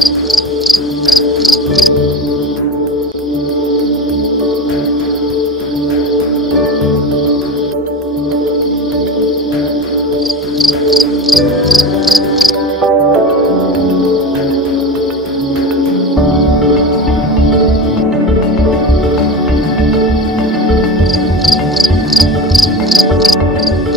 Música